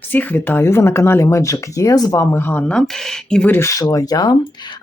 Всіх вітаю! Ви на каналі Magic є. З вами Ганна. І вирішила я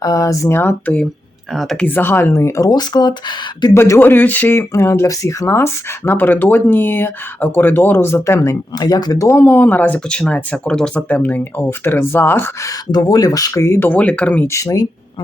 е, зняти е, такий загальний розклад, підбадьорюючий е, для всіх нас напередодні е, коридору затемнень. Як відомо, наразі починається коридор затемнень в Терезах, доволі важкий, доволі кармічний. Е,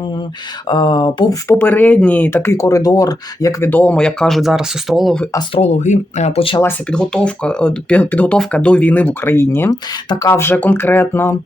В попередній такий коридор, як відомо, як кажуть зараз астрологи, астрологи е, почалася підготовка, е, підготовка до війни в Україні, така вже конкретна.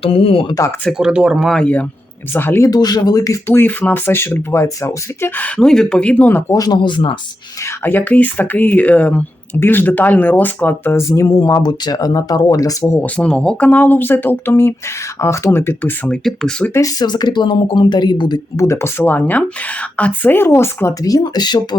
Тому так, цей коридор має. Взагалі дуже великий вплив на все, що відбувається у світі, ну і відповідно на кожного з нас. А якийсь такий е, більш детальний розклад е, зніму, мабуть, на таро для свого основного каналу в. А хто не підписаний, підписуйтесь в закріпленому коментарі, буде, буде посилання. А цей розклад він щоб.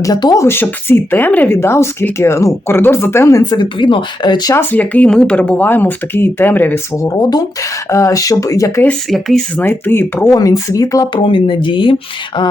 Для того, щоб в цій темряві, да, оскільки ну, коридор затемнень це відповідно е, час, в який ми перебуваємо в такій темряві свого роду, е, щоб якесь, якийсь знайти промінь світла, промінь надії,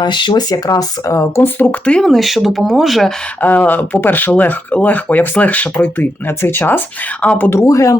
е, щось якраз конструктивне, що допоможе, по-перше, лег, легко, як легше пройти цей час. А по-друге,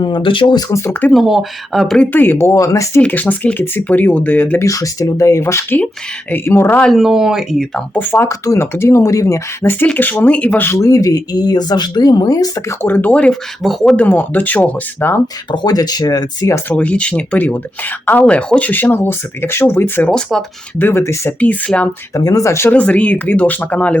до чогось конструктивного е, прийти, бо настільки ж, наскільки ці періоди для більшості людей важкі, е, і морально, і там по факту, і на подійному рівні, настільки ж вони і важливі, і завжди ми з таких коридорів виходимо до чогось, да, проходячи ці астрологічні періоди. Але хочу ще наголосити: якщо ви цей розклад дивитеся після, там я не знаю, через рік відео ж на каналі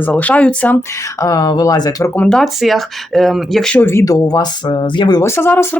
залишаються, е, вилазять в рекомендаціях. Е, Якщо відео у вас з'явилося зараз в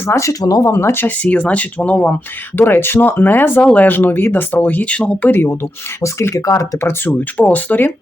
значить воно вам на часі, значить воно вам доречно, незалежно від астрологічного періоду, оскільки карти працюють в просторі.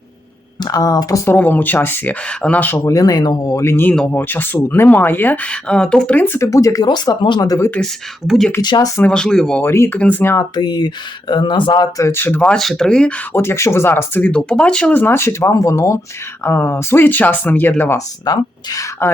В просторовому часі нашого лінейного лінійного часу немає, е, то в принципі будь-який розклад можна дивитись в будь-який час, неважливо, рік він знятий е, назад, чи два, чи три. От якщо ви зараз це відео побачили, значить вам воно е, своєчасним є для вас. Да?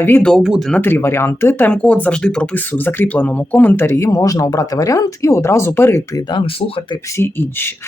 Відео буде на три варіанти. Тайм-код завжди прописую в закріпленому коментарі. Можна обрати варіант і одразу перейти, да? не слухати всі інші.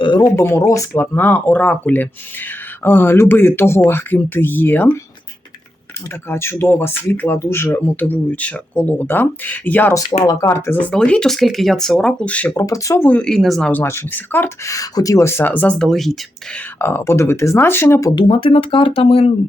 Робимо розклад на оракулі. Люби того, ким ти є. Така чудова, світла, дуже мотивуюча колода. Я розклала карти заздалегідь, оскільки я це оракул ще пропрацьовую і не знаю значень всіх карт. Хотілося заздалегідь подивити значення, подумати над картами,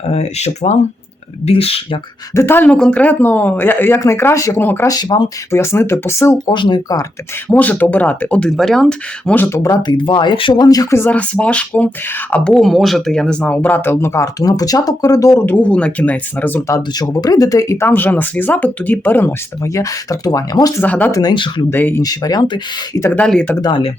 е, щоб вам більш як детально, конкретно, як найкраще, якомога краще вам пояснити посил кожної карти. Можете обирати один варіант, можете обрати і два, якщо вам якось зараз важко. Або можете, я не знаю, обрати одну карту на початок коридору, другу на кінець, на результат до чого ви прийдете, і там вже на свій запит тоді переносите моє трактування. Можете загадати на інших людей інші варіанти і так далі. і так далі.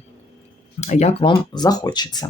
Як вам захочеться.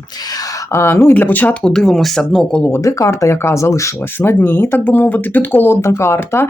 Ну і для початку дивимося дно колоди, карта, яка залишилась на дні, так би мовити, підколодна карта, е,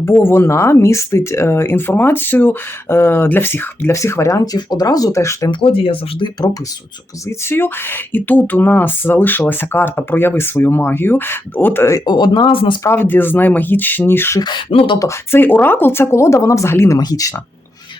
бо вона містить е, інформацію е, для всіх, для всіх варіантів одразу. Теж в тайм-коді я завжди прописую цю позицію. І тут у нас залишилася карта Прояви свою магію. От одна з насправді з наймагічніших. Ну тобто, цей оракул, ця колода, вона взагалі не магічна.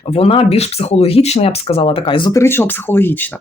Вона більш психологічна, я б сказала, така езотерично-психологічна,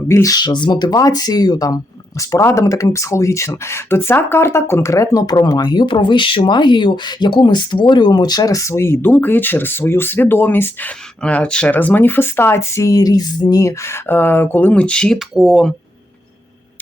більш з мотивацією, там, з порадами такими психологічними. То ця карта конкретно про магію, про вищу магію, яку ми створюємо через свої думки, через свою свідомість, е, через маніфестації різні, е, коли ми чітко.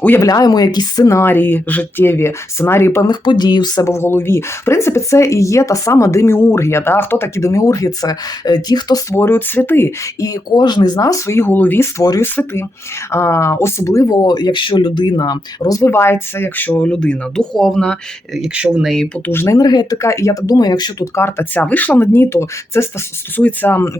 Уявляємо якісь сценарії життєві, сценарії певних подій в себе в голові. В принципі, це і є та сама деміургія. Да? Хто такі деміурги? Це е, ті, хто створюють світи. І кожен з нас в своїй голові створює світи. А, особливо, якщо людина розвивається, якщо людина духовна, е, якщо в неї потужна енергетика. І я так думаю, якщо тут карта ця вийшла на дні, то це стосується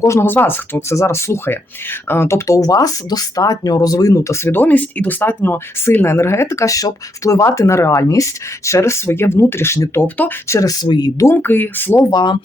кожного з вас, хто це зараз слухає. Е, Тобто, у вас достатньо розвинута свідомість і достатньо сильна енергетика, щоб впливати на реальність через своє внутрішнє, тобто через свої думки, слова,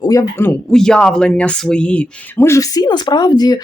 уяв, ну, уявлення свої. Ми ж всі насправді е,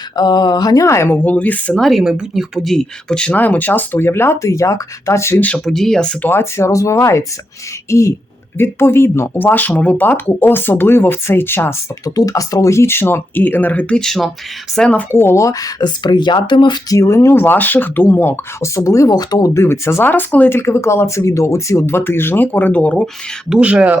ганяємо в голові сценарії майбутніх подій. Починаємо часто уявляти, як та чи інша подія, ситуація розвивається. І відповідно у вашому випадку, особливо в цей час. Тобто тут астрологічно і енергетично все навколо сприятиме втіленню ваших думок. Особливо хто дивиться зараз, коли я тільки виклала це відео у ці два тижні коридору, дуже е,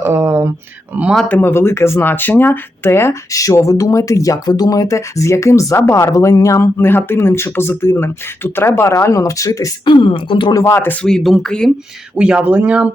матиме велике значення те, що ви думаєте, як ви думаєте, з яким забарвленням, негативним чи позитивним. Тут треба реально навчитись контролювати свої думки, уявлення,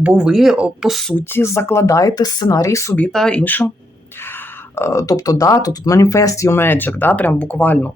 бо ви по суті закладаєте сценарій собі та іншим. Е, Тобто, да, тут manifest your magic, да, прям буквально.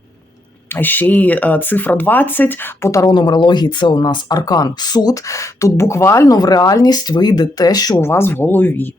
Ще й е, цифра 20 по таро нумерології це у нас аркан суд. Тут буквально в реальність вийде те, що у вас в голові.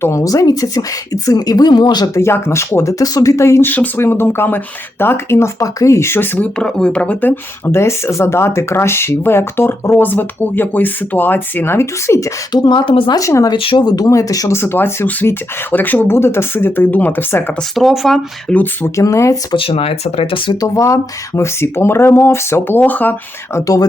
Тому займіться цим і цим, і ви можете як нашкодити собі та іншим своїми думками, так і навпаки, щось випра- виправити, десь задати кращий вектор розвитку якоїсь ситуації, навіть у світі. Тут матиме значення, навіть що ви думаєте щодо ситуації у світі. От якщо ви будете сидіти і думати, все катастрофа, людству кінець, починається третя світова, ми всі помремо, все плохо, то ви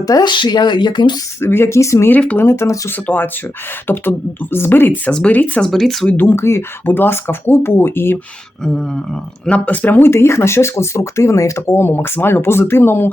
теж якимсь в якійсь мірі вплинете на цю ситуацію. Тобто зберіться, зберіться, зберіть свої думки, будь ласка, вкупу і м, спрямуйте їх на щось конструктивне і в такому максимально позитивному.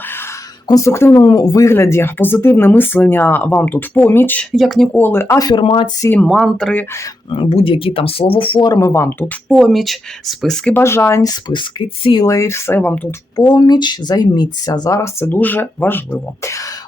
Конструктивному вигляді позитивне мислення вам тут в поміч, як ніколи. Афірмації, мантри, будь-які там словоформи вам тут в поміч, списки бажань, списки цілей, все вам тут в поміч. Займіться зараз. Це дуже важливо.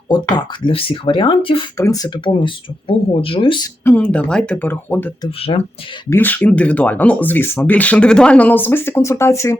Отак для всіх варіантів, в принципі, повністю погоджуюсь. Давайте переходити вже більш індивідуально. Ну, звісно, більш індивідуально на особисті консультації,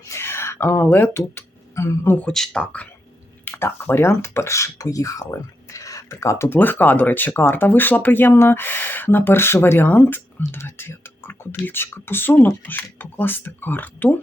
але тут, ну, хоч так. Так, варіант перший. Поїхали. Така тут легка, до речі, карта вийшла приємна на перший варіант. Давайте я так крокодильчика посуну, щоб покласти карту.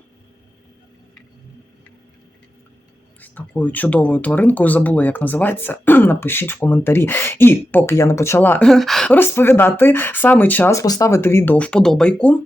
З такою чудовою тваринкою забула, як називається. Напишіть в коментарі. І поки я не почала розповідати, саме час поставити відео вподобайку.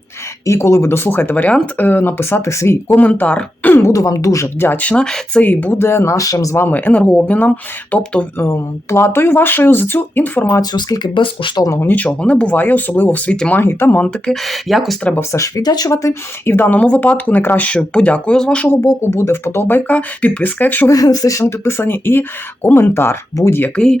І коли ви дослухаєте варіант, е, написати свій коментар. Буду вам дуже вдячна. Це і буде нашим з вами енергообміном, тобто ем, платою вашою за цю інформацію, оскільки безкоштовного нічого не буває, особливо в світі магії та мантики. Якось треба все ж віддячувати. І в даному випадку найкращою подякою з вашого боку буде вподобайка, підписка, якщо ви все ще не підписані, і коментар будь-який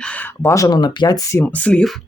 бажано на 5-7 слів.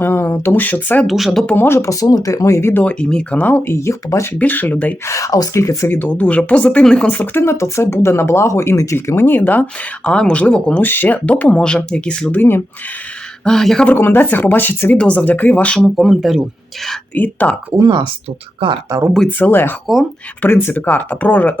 Е, Тому що це дуже допоможе просунути моє відео і мій канал, і їх побачить більше людей. А оскільки це відео дуже позитивне, конструктивне, то це буде на благо і не тільки мені, да, а можливо комусь ще допоможе якійсь людині, е, яка в рекомендаціях побачить це відео завдяки вашому коментарю. І так, у нас тут карта Роби це легко. В принципі, карта про е,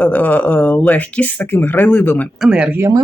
легкість з такими грайливими енергіями.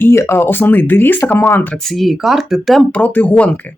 І основний девіз, така мантра цієї карти темп проти гонки.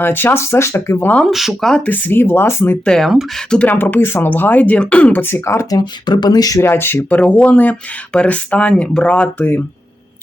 Е, Час все ж таки вам шукати свій власний темп. Тут прям прописано в гайді по цій карті: припини щурячі перегони, перестань брати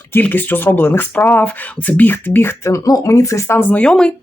кількістю зроблених справ. Оце бігти, бігти. Ну, мені цей стан знайомий.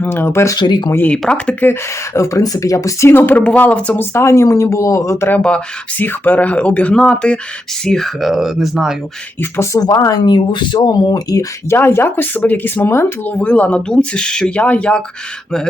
Е, Перший рік моєї практики, е, в принципі, я постійно перебувала в цьому стані. Мені було е, треба всіх переобігнати, всіх не знаю, і в просуванні, у всьому. І я якось себе в якийсь момент вловила на думці, що я як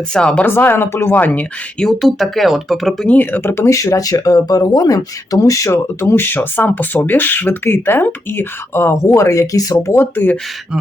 ця барзая на полюванні. І отут таке: от припини, припини щурячі перегони, тому що тому що сам по собі швидкий темп і гори, якісь роботи,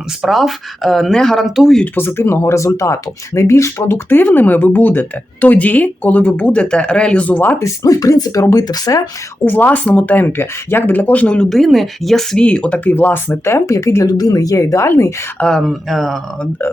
справ не гарантують позитивного результату. Найбільш продуктивними ви будете тоді, коли ви будете реалізуватись, ну і в принципі робити все у власному темпі. Якби для кожної людини є свій отакий власний темп, який для людини є ідеальний, е, е,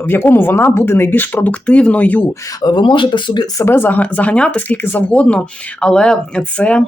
в якому вона буде найбільш продуктивною. Ви можете собі себе заганяти скільки завгодно, але це.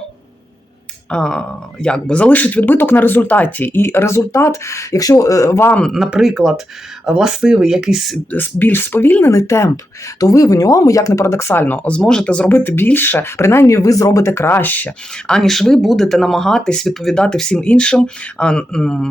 Якби залишить відбиток на результаті, і результат, якщо е, вам, наприклад, властивий якийсь більш сповільнений темп, то ви в ньому, як не парадоксально, зможете зробити більше, принаймні ви зробите краще, аніж ви будете намагатись відповідати всім іншим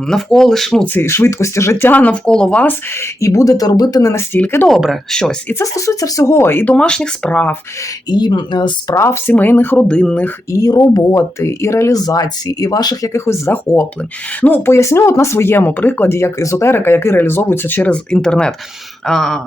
навколо ну, цій швидкості життя навколо вас, і будете робити не настільки добре щось. І це стосується всього: і домашніх справ, і е, справ сімейних, родинних, і роботи, і реалізації, і ваших якихось захоплень. Ну, поясню от на своєму прикладі, як езотерика, який реалізовується через інтернет. А,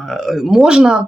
можна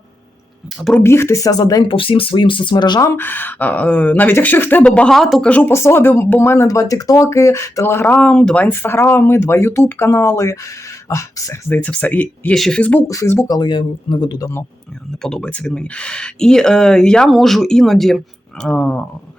пробігтися за день по всім своїм соцмережам. Е, Навіть якщо їх в тебе багато, кажу по собі, бо в мене два Тіктоки, Телеграм, два інстаграми, два Ютуб канали. Все, здається, все. І є ще Фейсбук, Фейсбук, але я його не веду давно. Не подобається він мені. І е, я можу іноді. Е,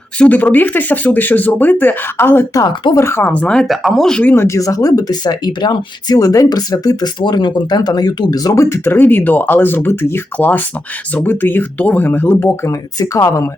Всюди пробігтися, всюди щось зробити, але так, по верхам, знаєте, а можу іноді заглибитися і прям цілий день присвятити створенню контента на Ютубі, зробити три відео, але зробити їх класно, зробити їх довгими, глибокими, цікавими.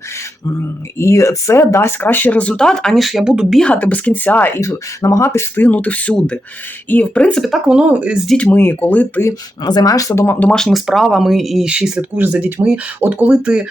І це дасть кращий результат, аніж я буду бігати без кінця і намагатись встигнути всюди. І в принципі, так воно з дітьми, коли ти займаєшся домашніми справами і ще слідкуєш за дітьми. От коли ти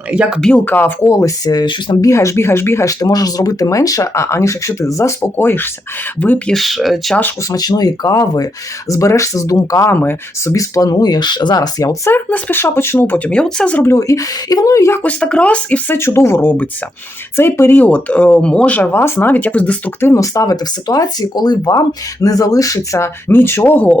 як білка в колесі, щось там бігаєш, бігаєш, бігаєш, ти можеш зробити менше, аніж якщо ти заспокоїшся, вип'єш е, чашку смачної кави, зберешся з думками, собі сплануєш. Зараз я оце не спіша почну, потім я оце зроблю, і, і воно якось так раз і все чудово робиться. Цей період е, може вас навіть якось деструктивно ставити в ситуації, коли вам не залишиться нічого,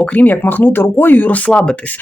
окрім як махнути рукою і розслабитись.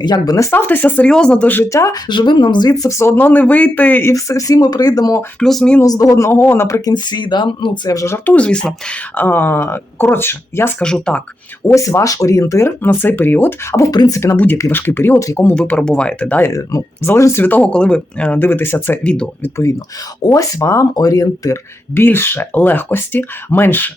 Якби не ставтеся серйозно до життя, живим нам звідси все одно не вийти, і все, всі ми прийдемо плюс-мінус до одного наприкінці. Да? Ну, це я вже жартую, звісно. А, коротше, я скажу так: ось ваш орієнтир на цей період, або в принципі на будь-який важкий період, в якому ви перебуваєте. Да? Ну, в залежності від того, коли ви е, дивитеся це відео, відповідно. Ось вам орієнтир. Більше легкості, менше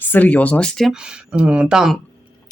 серйозності. Там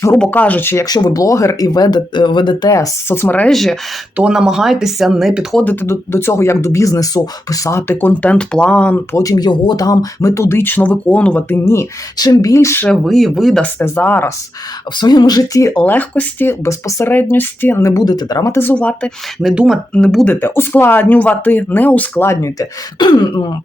Грубо кажучи, якщо ви блогер і ведете, ведете соцмережі, то намагайтеся не підходити до, до цього як до бізнесу, писати контент-план, потім його там методично виконувати. Ні. Чим більше ви видасте зараз в своєму житті легкості, безпосередньості, не будете драматизувати, не думати, не будете ускладнювати, не ускладнюйте.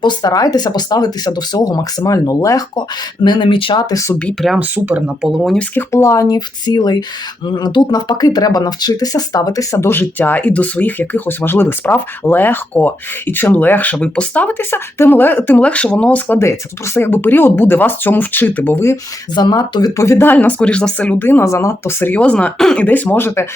Постарайтеся поставитися до всього максимально легко, не намічати собі прям супер наполеонівських планів, цілей. М, Тут навпаки треба навчитися ставитися до життя і до своїх якихось важливих справ легко. І чим легше ви поставитеся, тим тим легше воно складеться. Тут просто якби період буде вас цьому вчити, бо ви занадто відповідальна, скоріш за все, людина, занадто серйозна, і десь можете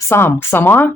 сам, сама,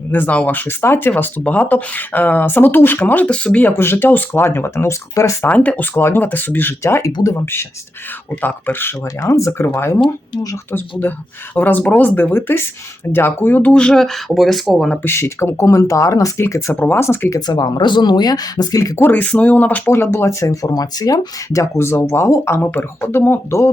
не знаю вашої статі, вас тут багато. Е, самотужки можете собі якось життя ускладнювати. Уск... Перестаньте ускладнювати собі життя, і буде вам щастя. Отак, перший варіант. Закриваємо. Може, хтось буде в розброс дивитись. Дякую дуже. Обов'язково напишіть коментар, наскільки це про вас, наскільки це вам резонує, наскільки корисною, на ваш погляд, була ця інформація. Дякую за увагу. А ми переходимо до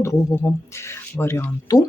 другого варіанту.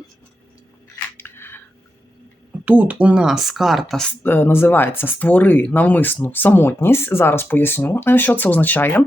Тут у нас карта е, називається Створи навмисну самотність. Зараз поясню, е, що це означає.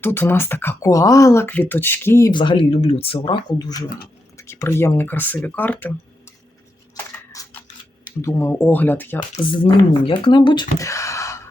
Тут у нас така коала, квіточки. Взагалі люблю це оракул, дуже такі приємні, красиві карти. Думаю, огляд я зніму як-небудь.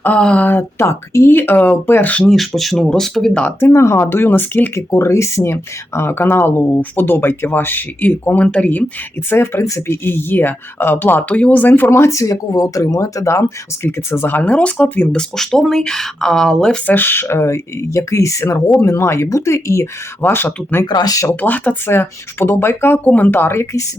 А, так, і е, перш ніж почну розповідати, нагадую, наскільки корисні е, каналу вподобайки ваші і коментарі. І це, в принципі, і є е, платою за інформацію, яку ви отримуєте, да? оскільки це загальний розклад, він безкоштовний, але все ж е, якийсь енергообмін має бути. І ваша тут найкраща оплата це вподобайка, коментар, якийсь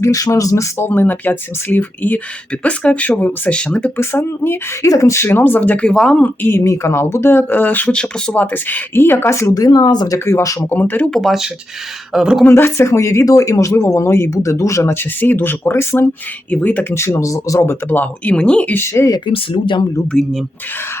більш-менш змістовний на 5-7 слів, і підписка, якщо ви все ще не підписані. І таким чином, завдяки вам, і мій канал буде е, швидше просуватись, і якась людина завдяки вашому коментарю побачить е, в рекомендаціях моє відео, і можливо воно їй буде дуже на часі, дуже корисним. І ви таким чином зробите благо і мені, і ще якимсь людям людині.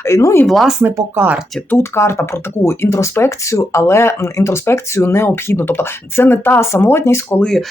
Е, Ну і власне по карті. Тут карта про таку інтроспекцію, але інтроспекцію необхідно. Тобто, це не та самотність, коли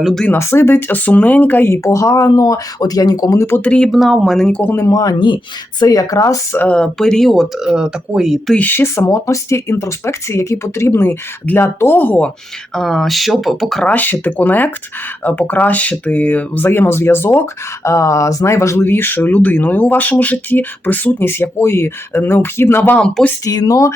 людина сидить сумненька, їй погано, от я нікому не потрібна, у мене нікого нема. Ні, це якраз період е, такої тиші, самотності, інтроспекції, який потрібний для того, е, щоб покращити конект, е, покращити взаємозв'язок е, з найважливішою людиною у вашому житті, присутність якої необхідна вам постійно,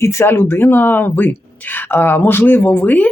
і ця людина ви. Е, Можливо, ви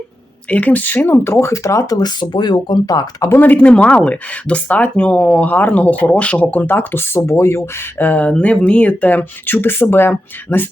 якимсь чином трохи втратили з собою контакт, або навіть не мали достатньо гарного, хорошого контакту з собою, е, не вмієте чути себе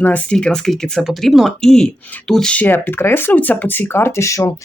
настільки, наскільки це потрібно. І тут ще підкреслюється по цій карті, що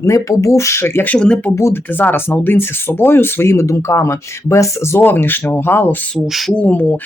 не побувши, якщо ви не побудете зараз наодинці з собою, своїми думками, без зовнішнього галасу, шуму,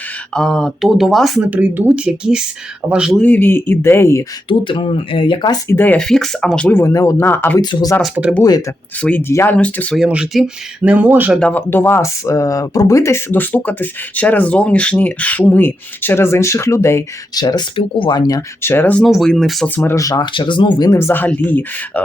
то до вас не прийдуть якісь важливі ідеї. Тут е, якась ідея фікс, а можливо, і не одна. А ви цього зараз потребуєте в своїй діяльності, в своєму житті. Не може до, вас е, пробитись, достукатись через зовнішні шуми, через інших людей, через спілкування, через новини в соцмережах, через новини взагалі, е,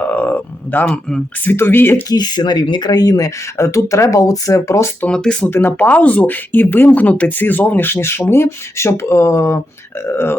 да, світові якісь на рівні країни. Е, Тут треба оце просто натиснути на паузу і вимкнути ці зовнішні шуми, щоб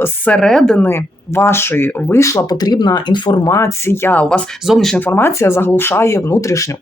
зсередини вашої вийшла потрібна інформація. У вас зовнішня інформація заглушає внутрішню.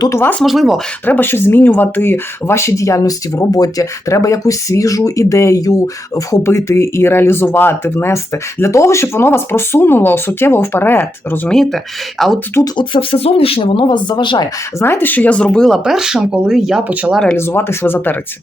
Тут у вас можливо треба щось змінювати в вашій діяльності в роботі. Треба якусь свіжу ідею вхопити і реалізувати, внести для того, щоб воно вас просунуло суттєво вперед. Розумієте? А от тут це все зовнішнє, воно вас заважає. Знаєте, що я зробила першим, коли я почала реалізуватись в езотериці?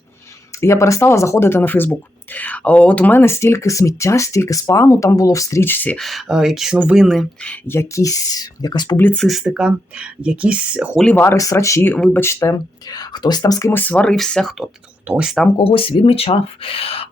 Я перестала заходити на Фейсбук. От у мене стільки сміття, стільки спаму там було в стрічці, е, якісь новини, якісь, якась публіцистика, якісь холівари, срачі, вибачте, хтось там з кимось сварився, хто, хтось там когось відмічав.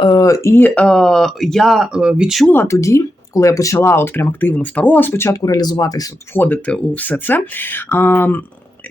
Е, і е, я відчула тоді. Коли я почала от прям активно второго спочатку реалізуватись, от входити у все це,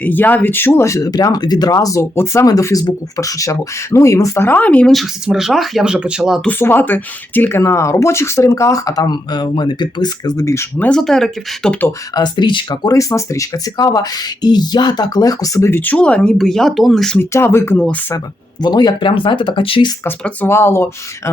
я відчула прям відразу, от саме до Фейсбуку, в першу чергу. Ну і в інстаграмі, і в інших соцмережах я вже почала тусувати тільки на робочих сторінках, а там е, в мене підписки здебільшого на езотериків. Тобто е, стрічка корисна, стрічка цікава. І я так легко себе відчула, ніби я тонни сміття викинула з себе. Воно як прям, знаєте, така чистка спрацювало е,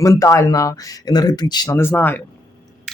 ментальна, енергетична, не знаю.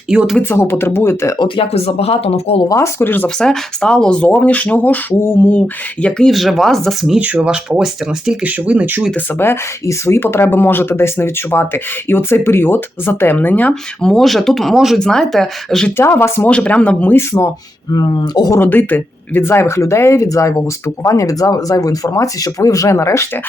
І от ви цього потребуєте. От якось забагато навколо вас, скоріш за все, стало зовнішнього шуму, який вже вас засмічує, ваш простір, настільки, що ви не чуєте себе і свої потреби можете десь не відчувати. І оцей період затемнення може тут можуть, знаєте, життя вас може прям навмисно м, огородити. Від зайвих людей, від зайвого спілкування, від зайвої інформації, щоб ви вже нарешті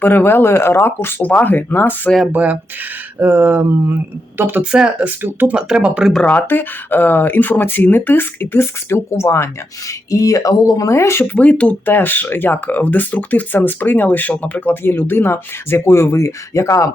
перевели ракурс уваги на себе. Ем, тобто, це тут треба прибрати е, інформаційний тиск і тиск спілкування. І головне, щоб ви тут теж як в деструктив це не сприйняли, що, наприклад, є людина, з якою ви, яка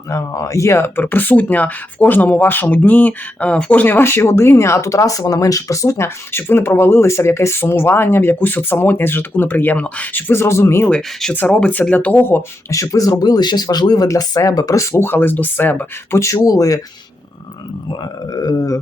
е, є пр- присутня в кожному вашому дні, е, в кожній вашій годині, а тут раз вона менше присутня, щоб ви не провалилися в якесь сумування, в якусь от самотність, вже таку неприємну, щоб ви зрозуміли, що це робиться для того, щоб ви зробили щось важливе для себе, прислухались до себе, почули. е,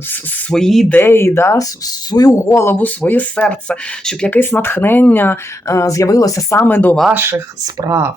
Свої ідеї, да, свою голову, своє серце, щоб якесь натхнення е, з'явилося саме до ваших справ.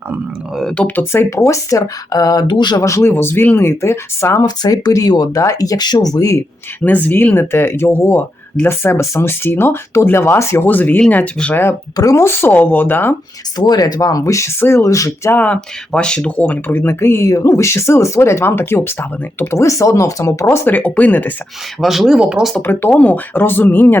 Ем, Тобто цей простір е, дуже важливо звільнити саме в цей період. Да? І якщо ви не звільните його для себе самостійно, то для вас його звільнять вже примусово, да? створять вам вищі сили, життя, ваші духовні провідники. Ну, вищі сили створять вам такі обставини. Тобто, ви все одно в цьому просторі опинитеся. Важливо просто при тому розуміння,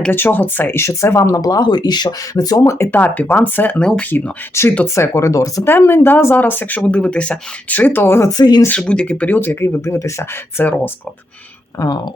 для чого це, і що це вам на благо, і що на цьому етапі вам це необхідно. Чи то це коридор затемнень, да, зараз, якщо ви дивитеся, чи то це інший будь-який період, в який ви дивитеся, це розклад.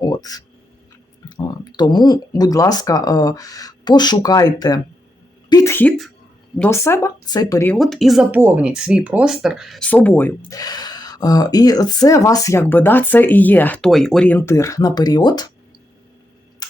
От. Тому, будь ласка, е, пошукайте підхід до себе цей період і заповніть свій простір собою. Е, І це вас, якби, да, це і є той орієнтир на період,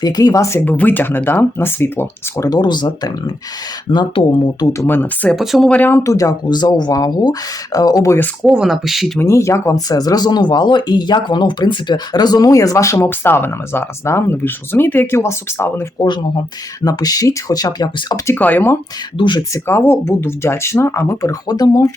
який вас якби витягне да, на світло з коридору затемнень. На тому тут у мене все по цьому варіанту. Дякую за увагу. Е, Обов'язково напишіть мені, як вам це зрезонувало і як воно, в принципі, резонує з вашими обставинами зараз. Да? Ви ж розумієте, які у вас обставини в кожного. Напишіть, хоча б якось обтікаємо. Дуже цікаво, буду вдячна. А ми переходимо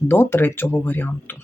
до третього варіанту.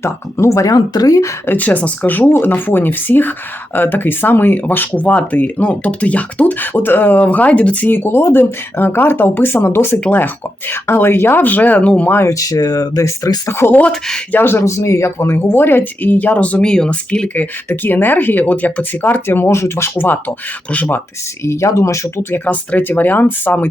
Так, ну варіант 3, чесно скажу, на фоні всіх е, такий самий важкуватий. Ну, тобто, як тут, от е, в гайді до цієї колоди е, карта описана досить легко. Але я вже, ну, маючи десь 300 колод, я вже розумію, як вони говорять, і я розумію, наскільки такі енергії, от як по цій карті, можуть важкувато проживатись. І я думаю, що тут якраз третій варіант, самий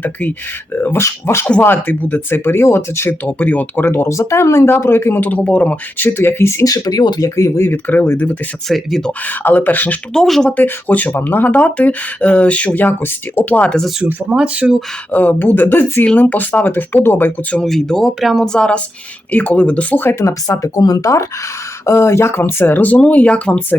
такий е, важкуватий буде цей період, чи то період коридору затемнень, да, про який ми тут говоримо, чи то якийсь інший період, в який ви відкрили і дивитеся це відео. Але перш ніж продовжувати, хочу вам нагадати, е, що в якості оплати за цю інформацію е, буде доцільним поставити вподобайку цьому відео прямо от зараз. І коли ви дослухаєте, написати коментар, е, як вам це резонує, як вам це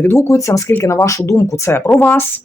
відгукується, наскільки, на вашу думку, це про вас.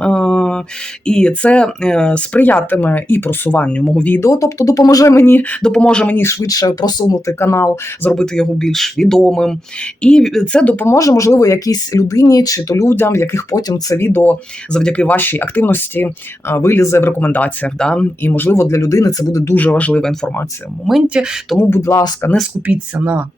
Е, І це е, сприятиме і просуванню мого відео, тобто допоможе мені, допоможе мені швидше просунути канал, зробити його більш відомим. І це допоможе, можливо, якійсь людині чи то людям, яких потім це відео завдяки вашій активності е, вилізе в рекомендаціях. Да? І, можливо, для людини це буде дуже важлива інформація в моменті. Тому, будь ласка, не скупіться на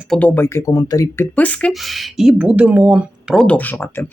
вподобайки, коментарі, підписки, і будемо. Продовжувати.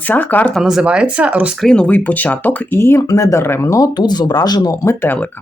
Ця карта називається Розкрий новий початок, і недаремно тут зображено метелика.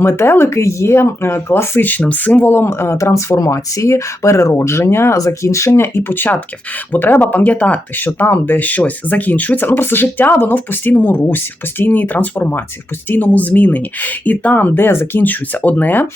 Метелики є е, класичним символом е, трансформації, переродження, закінчення і початків. Бо треба пам'ятати, що там, де щось закінчується, ну просто життя, воно в постійному русі, в постійній трансформації, в постійному зміненні. І там, де закінчується одне,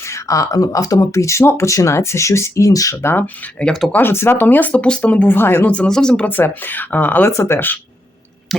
ну, автоматично починається щось інше. Да? Як то кажуть, свято місто пусто не буває. Ну це не зовсім про це, але це теж.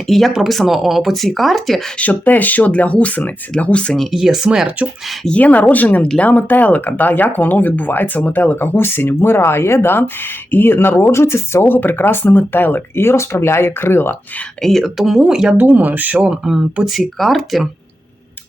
І як прописано по цій карті, що те, що для гусениць, для гусені є смертю, є народженням для метелика. Да, Як воно відбувається у метелика? Гусінь вмирає, да, і народжується з цього прекрасний метелик і розправляє крила. І тому я думаю, що по цій карті.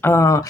Е, е,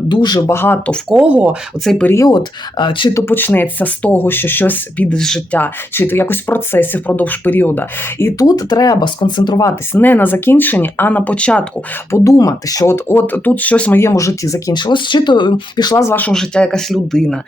Дуже багато в кого у цей період е, чи то почнеться з того, що щось піде з життя, чи то якось процесі впродовж періоду. І тут треба сконцентруватись не на закінченні, а на початку. Подумати, що от от тут щось в моєму житті закінчилось, чи то пішла з вашого життя якась людина,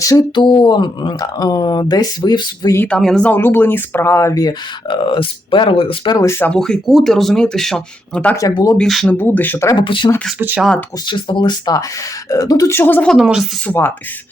чи то десь ви в своїй там, я не знаю, улюбленій справі сперли, сперлися в глухий кут і розумієте, що так як було, більше не буде, що треба починати спочатку, з чистого листа. Е, Ну тут чого завгодно може стосуватись.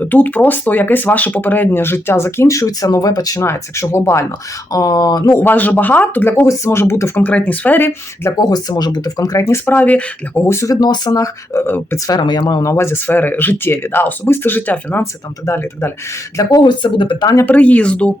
Е, Тут просто якесь ваше попереднє життя закінчується, нове починається, якщо глобально. Е, ну, у вас же багато, для когось це може бути в конкретній сфері, для когось це може бути в конкретній справі, для когось у відносинах. Під сферами я маю на увазі сфери життєві, да, особисте життя, фінанси там так далі. Так далі. Для когось це буде питання приїзду.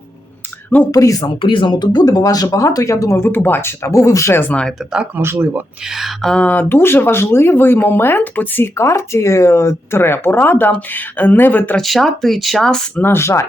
Ну, по-різному, по-різному тут буде, бо вас же багато, я думаю, ви побачите, або ви вже знаєте, так, можливо. А, Дуже важливий момент по цій карті е, тре порада е, не витрачати час, на жаль.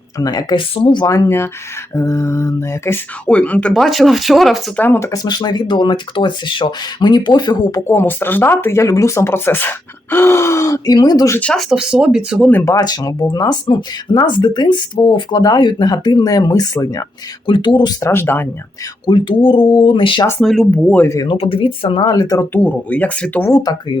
На якесь сумування, е, на якесь. Ой, ти бачила вчора в цю тему таке смішне відео на Тіктоці, що мені пофігу по кому страждати, я люблю сам процес. І ми дуже часто в собі цього не бачимо, бо в нас ну, в нас з дитинства вкладають негативне мислення, культуру страждання, культуру нещасної любові. Ну, подивіться на літературу, як світову, так і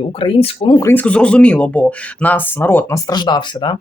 українську. Ну, українську зрозуміло, бо в нас народ настраждався. Да?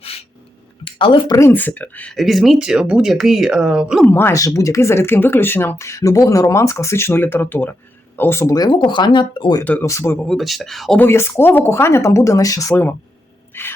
Але в принципі, візьміть будь-який, е, ну майже будь-який за рідким виключенням любовний роман з класичної літератури. Особливо кохання, ой, особливо, вибачте, обов'язково кохання там буде нещасливим.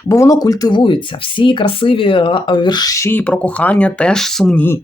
Бо воно культивується. Всі красиві е, вірші про кохання теж сумні.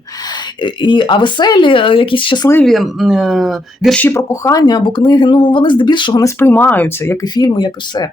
І, а веселі, е, якісь щасливі е, вірші про кохання або книги, ну вони здебільшого не сприймаються, як і фільми, як і все.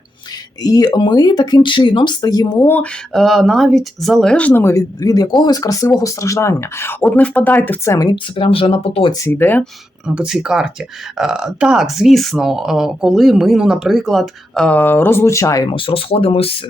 І ми таким чином стаємо е, навіть залежними від, від якогось красивого страждання. От не впадайте в це, мені це прям вже на потоці йде по цій карті. Е, так, звісно, е, коли ми, ну, наприклад, розлучаємось, розходимось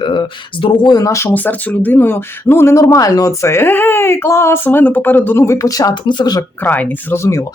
з дорогою нашому серцю людиною, ну ненормально це. Гей, клас, у мене попереду новий початок. Ну це вже крайність, зрозуміло.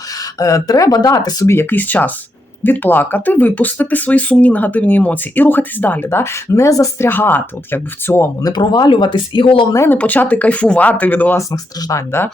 Треба дати собі якийсь час. Відплакати, випустити свої сумні негативні емоції і рухатись далі, да? не застрягати, от якби в цьому, не провалюватись, і головне, не почати кайфувати від власних страждань. Да?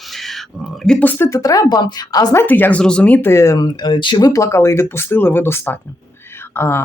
Відпустити треба. А знаєте, як зрозуміти, е, чи виплакали і відпустили ви достатньо?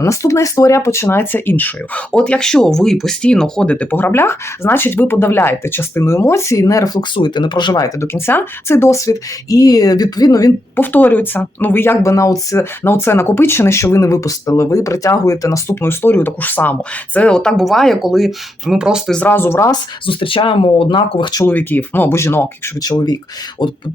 Наступна історія починається іншою. От якщо ви постійно ходите по граблях, значить ви подавляєте частину емоцій, не рефлексуєте, не проживаєте до кінця цей досвід, і відповідно він повторюється. Ну ви якби на оце на оце накопичене, що ви не випустили. Ви притягуєте наступну історію таку ж саму. Це отак буває, коли ми просто зразу в раз зустрічаємо однакових чоловіків, ну або жінок, якщо ви чоловік. От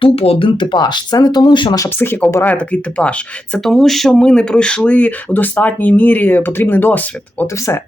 тупо один типаж. Це не тому, що наша психіка обирає такий типаж. Це тому, що ми не пройшли в достатній мірі потрібний досвід. От і все.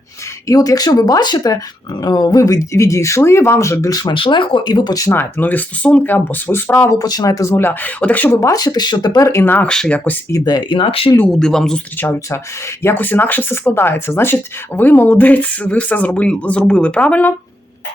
І от якщо ви бачите, е, ви відійшли, вам вже більш-менш легко, і ви починаєте нові стосунки або свою справу починаєте з нуля. От якщо ви бачите, що тепер інакше якось іде, інакші люди вам зустрічаються, якось інакше все складається, значить, ви молодець, ви все зробили, зробили правильно.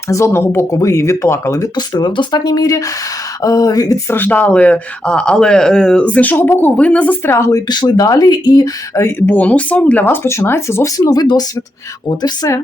З одного боку, ви її відплакали, відпустили в достатній мірі, е, відстраждали, але е, з іншого боку, ви не застрягли і пішли далі, і е, бонусом для вас починається зовсім новий досвід. От і все.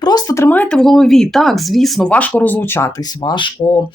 Просто тримайте в голові. Так, звісно, важко розлучатись, важко.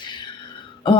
Е,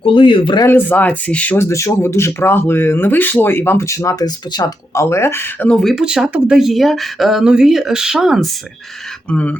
коли в реалізації щось, до чого ви дуже прагли, не вийшло, і вам починати спочатку. Але новий початок дає е, нові шанси.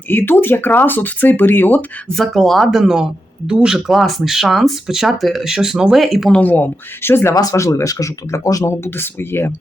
І тут якраз от в цей період закладено дуже класний шанс почати щось нове і по-новому. Щось для вас важливе. Я ж кажу, тут для кожного буде своє.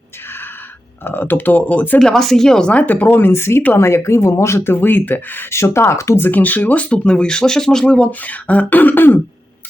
Е, Тобто, це для вас і є, знаєте, промінь світла, на який ви можете вийти. Що так, тут закінчилось, тут не вийшло щось можливо.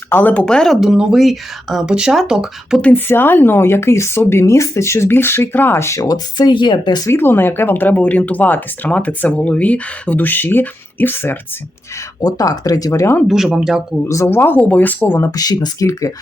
Але попереду новий е, початок потенціально, який в собі містить щось більше і краще. От це є те світло, на яке вам треба орієнтуватись, тримати це в голові, в душі і в серці. Отак, третій варіант. Дуже вам дякую за увагу. Обов'язково напишіть, наскільки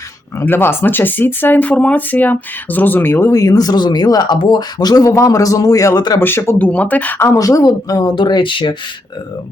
для вас на часі ця інформація. Зрозуміли ви її, не зрозуміли, або можливо вам резонує, але треба ще подумати. А можливо, е, до речі, е,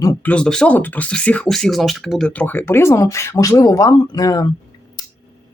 ну плюс до всього, то просто всіх у всіх знову ж таки буде трохи по-різному. Можливо, вам. е,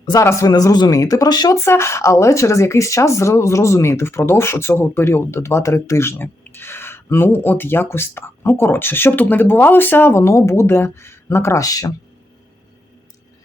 Зараз ви не зрозумієте про що це, але через якийсь час зро- зрозумієте впродовж цього періоду 2-3 тижні. Ну, от якось так. Ну, коротше, що б тут не відбувалося, воно буде на краще.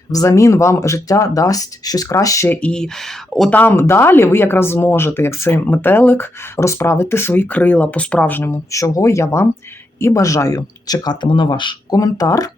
Взамін вам життя дасть щось краще, і отам далі ви якраз зможете, як цей метелик, розправити свої крила по-справжньому, чого я вам і бажаю. Чекатиму на ваш коментар.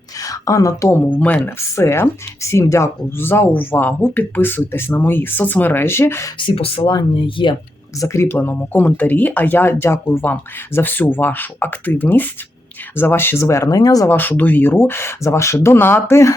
А на тому в мене все. Всім дякую за увагу. Підписуйтесь на мої соцмережі. Всі посилання є закріпленому коментарі. А я дякую вам за всю вашу активність, за ваші звернення, за вашу довіру, за ваші донати.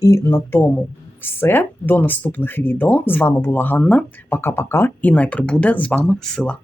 І на тому все. До наступних відео. З вами була Ганна. Пока-пока. І найприбуде з вами сила.